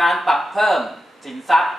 การปรับเพิ่มสินทรัพย์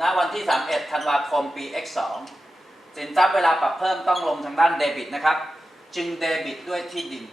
ณวันที่ 31 ธันวาคม ปี X2 สินทรัพย์เวลาปรับเพิ่มต้องลงทางด้านเดบิตนะครับ จึงเดบิตด้วยที่ดิน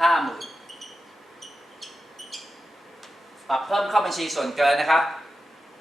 50,000ปรับเพิ่มเข้าบัญชีส่วนเกินนะครับ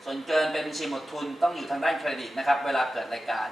ส่วนเกินเป็นบัญชีหมดทุนต้องอยู่ทางด้านเครดิตนะครับ เวลาเกิดรายการ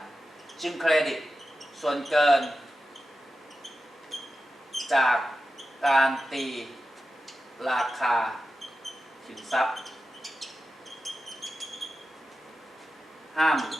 จึงเครดิตส่วนเกิน จากการตี ราคาสินทรัพย์ห้าหมื่น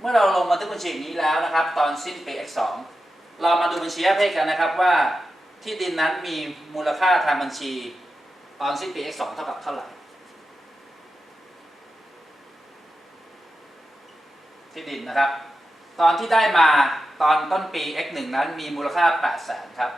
เมื่อเราลงบันทึกบัญชีนี้แล้วนะครับ ตอนสิ้นปี X2 เรามาดูบัญชีแยกเพศกันนะครับว่าที่ดินนั้นมีมูลค่าทางบัญชี ตอนสิ้นปี X2 เท่ากับเท่าไหร่ที่ดินนะครับ ตอนที่ได้มาตอนต้นปี X1 นั้นมีมูลค่า8 0 0 0 0ครับ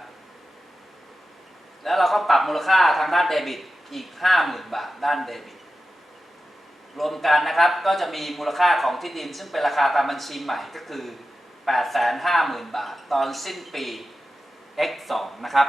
แล้วเราก็ปรับมูลค่าทางด้านเดบิตอีก 50,000 บาทด้านเดบิต รวมกันนะครับก็จะมีมูลค่าของที่ดิน ซึ่งเป็นราคาตามบัญชีใหม่ก็คือ 850,000 บาท ตอนสิ้นปี X2 นะครับ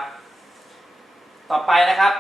ต่อไปนะครับ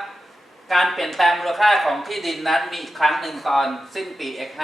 การเปลี่ยนแปลงมูลค่าของที่ดินนั้นมีอีกครั้งหนึ่งตอนสิ้นปี X5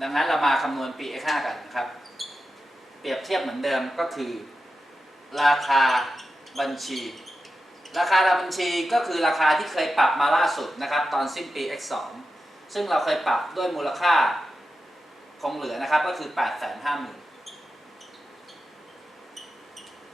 ดังนั้นเรามาคำนวณปี X5 กันนะครับ เปรียบเทียบเหมือนเดิมก็คือ ราคาบัญชี ราคาบัญชีก็คือราคาที่เคยปรับมาล่าสุดนะครับ ตอนสิ้นปี X2 ซึ่งเราเคยปรับด้วยมูลค่าคงเหลือนะครับก็คือ 850,000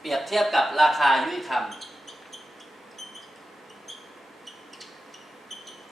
เปรียบเทียบกับราคายุติธรรม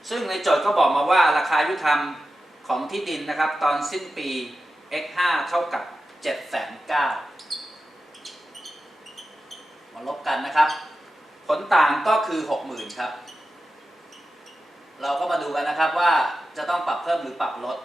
ซึ่งในโจทย์ก็บอกมาว่าราคายุติธรรมของที่ดินนะครับ ตอนสิ้นปี x5 เท่ากับ709,000มาลบกันนะครับ ผลต่างก็คือ 60,000 ครับ เราก็มาดูกันนะครับว่าจะต้องปรับเพิ่มหรือปรับลด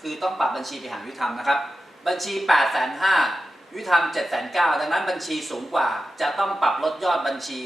คือต้องปรับบัญชีไปหายุติธรรมนะครับ บัญชี 8 5 0 0 0ยุติธรรม 7 9 0 0ดังนั้นบัญชีสูงกว่า จะต้องปรับลดยอดบัญชี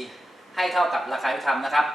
ให้เท่ากับราคายุติธรรมนะครับ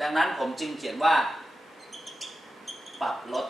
ดังนั้นผมจึงเขียนว่า ปรับลด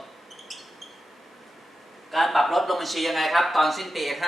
การปรับลดลงบัญชียังไงครับ ตอนสิ้นปี X5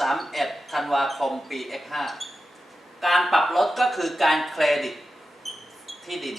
31ธันวาคมปี X5 การปรับลดก็คือการเครดิตที่ดิน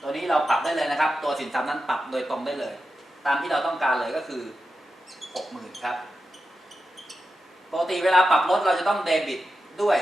ตัวนี้เราปรับได้เลยนะครับ ตัวสินทรัพย์นั้นปรับโดยตรงได้เลย ตามที่เราต้องการเลยก็คือ 60,000ครับปกติเวลาปรับลดเราจะต้องเดบิตด้วย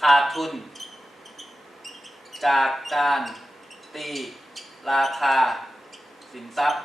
ขาดทุน จากการตี ราคา สินทรัพย์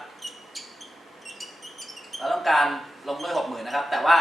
เราต้องการลงด้วย 60,000นะครับ แต่ว่า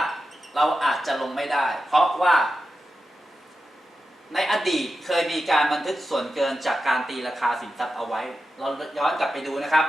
เราอาจจะลงไม่ได้ เพราะว่า ในอดีตเคยมีการบันทึกส่วนเกินจากการตีราคาสินทรัพย์เอาไว้ เราย้อนกลับไปดูนะครับ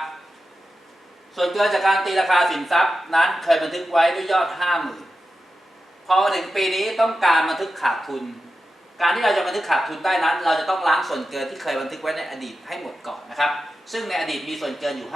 ส่วนเกินจากการตีราคาสินทรัพย์นั้นเคยบันทึกไว้ด้วยยอด50,000พอถึงปีนี้ต้องการบันทึกขาดทุน การที่เราจะบันทึกขาดทุนได้นั้น เราจะต้องล้างส่วนเกินที่เคยบันทึกไว้ในอดีตให้หมดก่อนนะครับ ซึ่งในอดีตมีส่วนเกินอยู่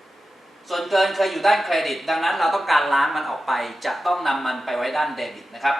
50,000ส่วนเกินเคยอยู่ด้านเครดิต ดังนั้นเราต้องการล้างมันออกไป จะต้องนำมันไปไว้ด้านเดบิตนะครับ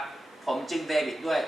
ผมจึงเดบิตด้วย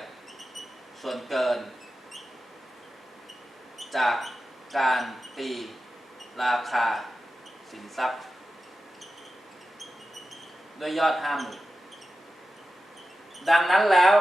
ส่วนเกิน จากการตีราคาสินทรัพย์ ด้วยยอดห้าหมื่นดังนั้นแล้ว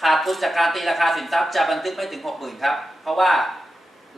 ขาดทุนจากการตีราคาสินทรัพย์จะบันทึกไม่ถึงหกหมื่นครับ เพราะว่า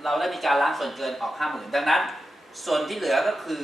เราได้มีการล้างส่วนเกินออกห้าหมื่นดังนั้น ส่วนที่เหลือก็คือ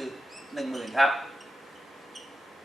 หนึ่งหมื่นครับ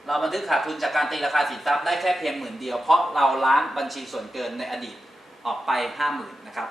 เราบันทึกขาดทุนจากการตีราคาสินทรัพย์ได้แค่เพียงหมื่นเดียวเพราะเราล้างบัญชีส่วนเกินในอดีต ออกไปห้าหมื่นนะครับ